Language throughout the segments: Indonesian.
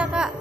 Iya kak.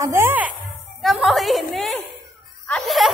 Adek, nggak mau ini. Adek,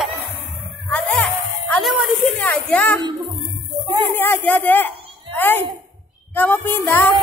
adek, adek mau di sini aja. Di sini aja, dek. Eh, nggak mau pindah.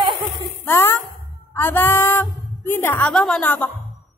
Bang, abang, pindah. Abang mana abang?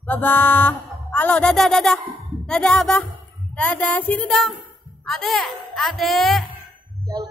Babah. Halo, dadah, dadah. Dadah, abah. Dadah, sini dong. Adek, adek. Jalur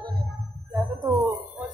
Jalur tuh. Oh,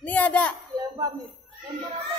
Ini ada lempar nih. Lempar apa?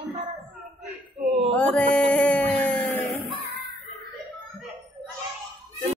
Lempar. Ore.